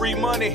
free money.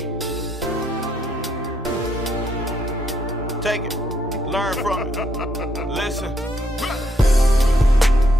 Take it, learn from it. Listen.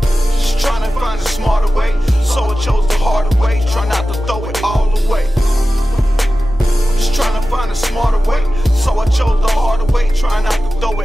Just trying to find a smarter way, so I chose the harder way. Try not to throw it all away. Just trying to find a smarter way, so I chose the harder way. Try not to throw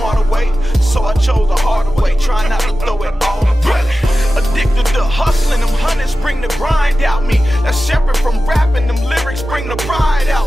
smarter way, so I chose the harder way. Try not to throw it all away. Addicted to hustling, them hundreds bring the grind out me. That's separate from rapping, them lyrics bring the pride out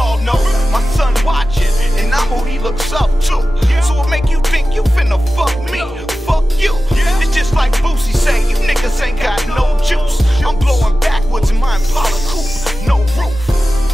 all know my son watching, and I'm who he looks up to. So what make you think you finna fuck me? Fuck you. It's just like Boosie saying, you niggas ain't got no juice. I'm blowing backwards in my Impala coupe, no roof.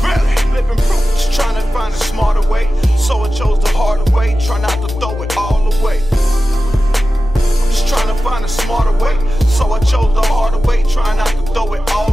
Really, living proof. Just trying to find a smarter way, so I chose the harder way. Try not to throw it all away. I'm just trying to find a smarter way, so I chose the harder way. Try not to throw it all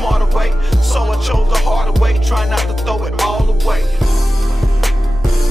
smarter way, so I chose the harder way. Try not to throw it all away.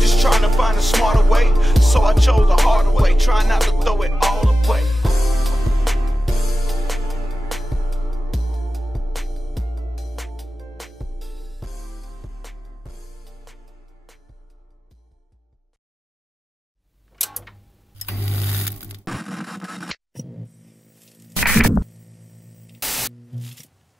Just trying to find a smarter way, so I chose the harder way. Try not to throw it all away.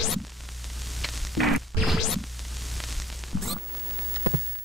You